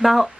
Baho.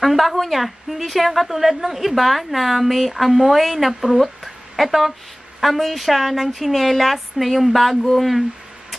Ang baho niya, hindi siya yung katulad ng iba na may amoy na fruit. Ito, amoy siya ng chinelas na yung bagong,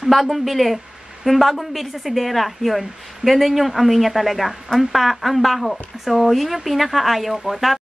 bagong bili. Yung bagong bili sa sidera, yun. Ganun yung amoy niya talaga. Ang, pa, ang baho. So, yun yung pinakaayaw ko. Tapos,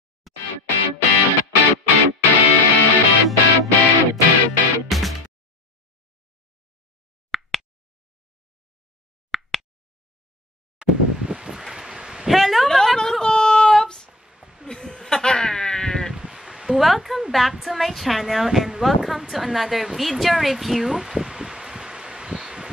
back to my channel and welcome to another video review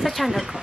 sa channel ko.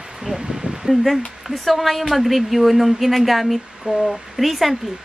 Yun. Gusto ko ngayon mag-review nung ginagamit ko recently.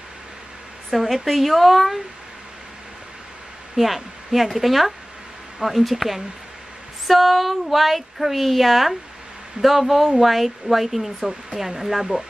So, ito yung yan. Yan, kita nyo? O, oh, inchik yan. So, White Korea Double White Whitening Soap. Ayan, ang labo.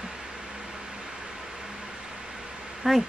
Ay.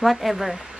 Whatever.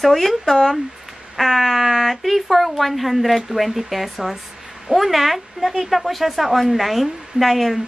So, yun to. Ah, 3 for 120 pesos. Una, nakita ko siya sa online dahil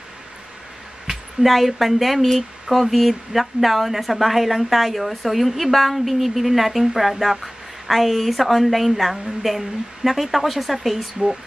dahil pandemic, COVID, lockdown, nasa bahay lang tayo. So, yung ibang binibili nating product ay sa online lang. Then, nakita ko siya sa Facebook.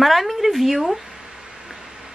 Maraming review.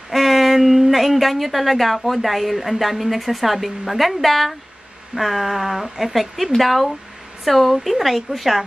And, naengganyo talaga ako dahil ang daming nagsasabing maganda, ah, effective daw. So, tinry ko siya.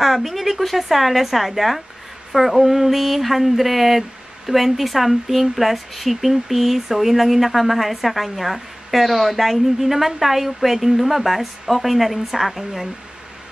Ah, binili ko siya sa Lazada for only 120 something plus shipping fee. So, yun lang yung nakamahal sa kanya. Pero, dahil hindi naman tayo pwedeng lumabas, okay na rin sa akin yun.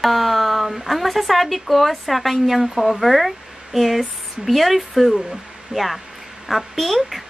Um, ang masasabi ko sa kanyang cover is beautiful. Yeah. Uh, pink,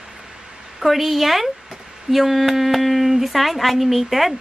Korean, yung design, animated,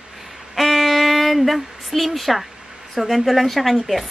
and slim siya. So, ganito lang siya kanipis.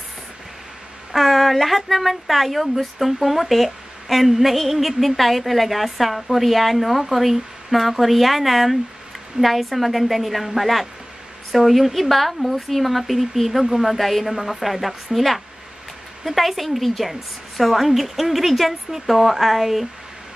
Ah, lahat naman tayo gustong pumuti and naiinggit din tayo talaga sa Koreano, Kore mga Koreana dahil sa maganda nilang balat. So, yung iba, mostly mga Pilipino, gumagaya ng mga products nila. Doon tayo sa ingredients. So, ang gr- ingredients nito ay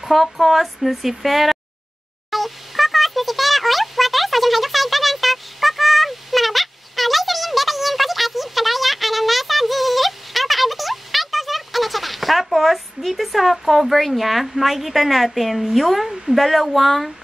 cocos, nucifera, Tapos, dito sa cover niya, makikita natin yung dalawang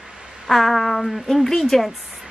um, ingredients.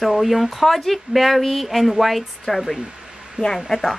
So, yung kojic berry and white strawberry. Yan, ito.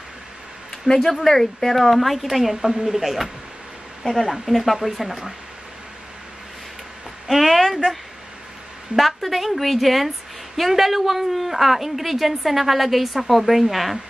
Medyo blurred, pero makikita nyo yun pag bumili kayo. Teka lang, pinagpapurisan ako. And, back to the ingredients. Yung dalawang ah, ingredients na nakalagay sa cover niya,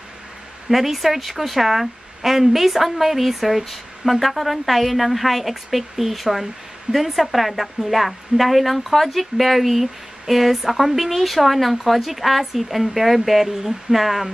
na-research ko siya, and based on my research, magkakaroon tayo ng high expectation dun sa product nila. Dahil ang kojic berry is a combination ng kojic acid and bearberry na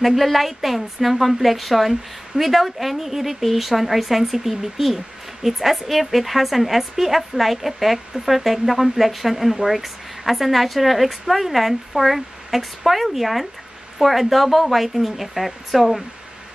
nagla-lightens ng complexion without any irritation or sensitivity. It's as if it has an SPF-like effect to protect the complexion and works as a natural exfoliant for exfoliant for a double whitening effect. So,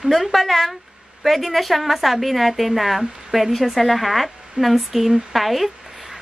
doon pa lang, pwede na siyang masabi natin na pwede siya sa lahat ng skin type,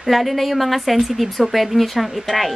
lalo na yung mga sensitive, so pwede nyo siyang itry.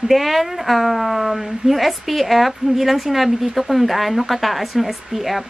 Then, um, yung SPF, hindi lang sinabi dito kung gaano kataas yung SPF.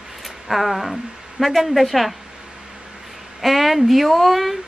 Uh, maganda siya. And yung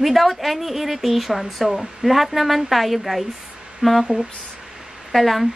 without any irritation. So, lahat naman tayo guys, mga hoops. Ka lang.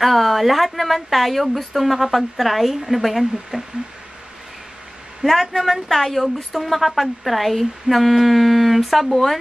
Ah, lahat naman tayo gustong makapag-try. Ano ba yan? Lahat naman tayo gustong makapag-try ng sabon,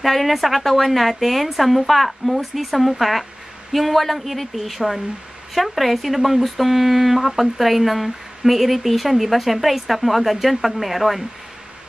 lalo na sa katawan natin, sa muka, mostly sa muka, yung walang irritation. Siyempre, sino bang gustong makapag-try ng may irritation, di ba? Siyempre, stop mo agad dyan pag meron.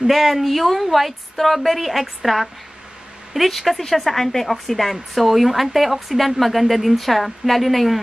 Then, yung white strawberry extract, rich kasi siya sa antioxidant. So, yung antioxidant maganda din siya, lalo na yung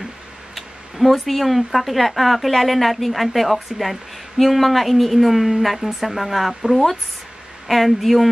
mostly yung kakila, ah, kilala nating antioxidant, yung mga iniinom natin sa mga fruits and yung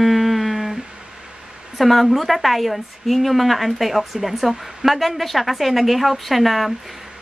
sa mga glutathione, yun yung mga antioxidant. So, maganda siya kasi nag-help siya na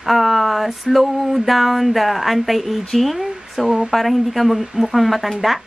uh, slow down the anti-aging. So, para hindi ka mukhang matanda.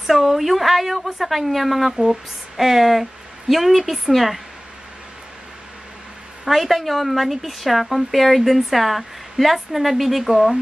So, yung ayaw ko sa kanya mga coops, eh, yung nipis niya. Makita nyo, manipis siya compared dun sa last na nabili ko,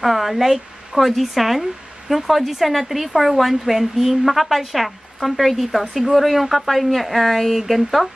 uh, like Koji-san. Yung Koji-san na 34120, makapal siya compare dito. Siguro yung kapal niya ay ganito.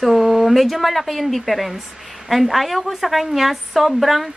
So, medyo malaki yung difference. And ayaw ko sa kanya, sobrang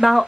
baho.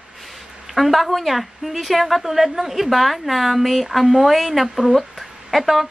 Ang baho niya, hindi siya yung katulad ng iba na may amoy na fruit. Ito,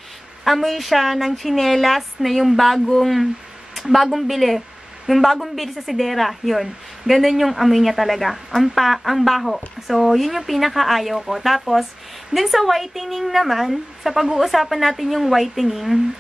amoy siya ng chinelas na yung bagong bagong bili. Yung bagong bili sa sidera, yun. Ganun yung amoy niya talaga. Ang, pa, ang baho. So, yun yung pinakaayaw ko. Tapos, dun sa whitening naman, sa pag-uusapan natin yung whitening,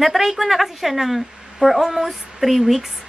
na-try ko na kasi siya ng for almost 3 weeks.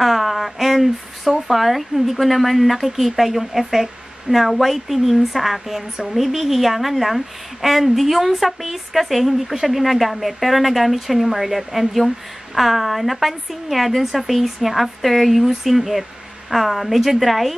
Uh, and so far, hindi ko naman nakikita yung effect na whitening sa akin. So, maybe hiyangan lang. And yung sa face kasi, hindi ko siya ginagamit. Pero nagamit siya ni Marlet. And yung uh, napansin niya dun sa face niya after using it, uh, medyo dry.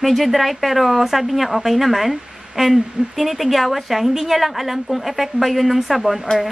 Medyo dry pero sabi niya okay naman. And tinitigyawat siya. Hindi niya lang alam kung effect ba yun ng sabon or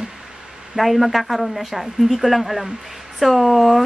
dahil magkakaroon na siya. Hindi ko lang alam. So,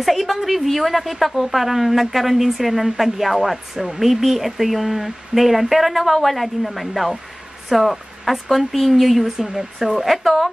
sa ibang review, nakita ko parang nagkaroon din sila ng tagyawat. So, maybe ito yung dahilan. Pero nawawala din naman daw. So, as continue using it. So, ito,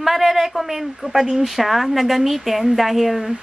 marerecommend ko pa din siya na gamitin dahil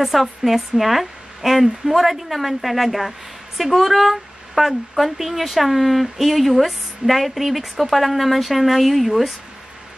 sa softness niya. And, mura din naman talaga. Siguro, pag continue siyang i-use, dahil 3 weeks ko pa lang naman siyang na-use,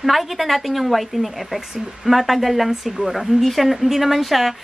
makikita natin yung whitening effect. Matagal lang siguro. Hindi, siya, hindi naman siya,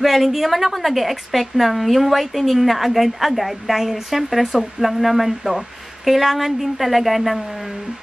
well, hindi naman ako nag expect ng yung whitening na agad-agad dahil syempre soap lang naman to. Kailangan din talaga ng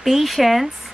patience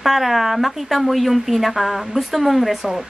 para makita mo yung pinaka gusto mong result.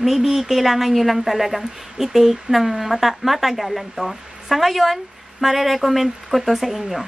Maybe kailangan nyo lang talagang i-take ng mata matagalan to. Sa ngayon, marerecommend ko to sa inyo.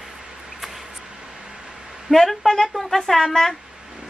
Meron pala tong kasama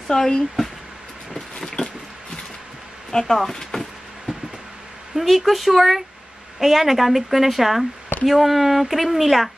Sorry. Ito. Hindi ko sure. Ayan, nagamit ko na siya. Yung cream nila.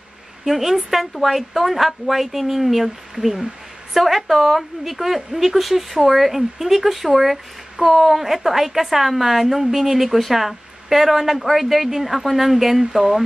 Yung Instant White Tone Up Whitening Milk Cream. So, ito, hindi ko, hindi ko sure, hindi ko sure kung ito ay kasama nung binili ko siya. Pero, nag-order din ako ng gento.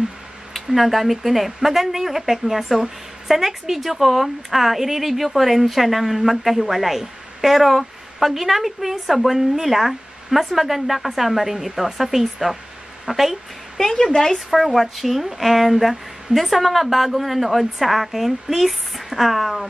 Nagamit ko na eh. Maganda yung effect niya. So, sa next video ko, uh, i-review ko rin siya ng magkahiwalay. Pero, pag ginamit mo yung sabon nila, mas maganda kasama rin ito sa face to. Okay? Thank you guys for watching. And, dun sa mga bagong nanood sa akin, please, uh,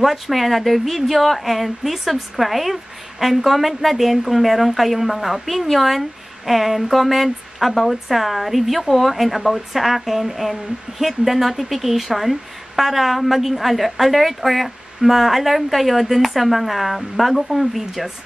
watch my another video and please subscribe and comment na din kung meron kayong mga opinion and comment about sa review ko and about sa akin and hit the notification para maging alert, or ma-alarm kayo dun sa mga bago kong videos.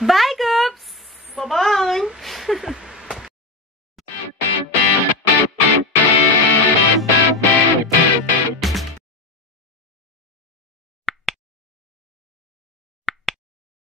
Bye, Goops! Bye-bye!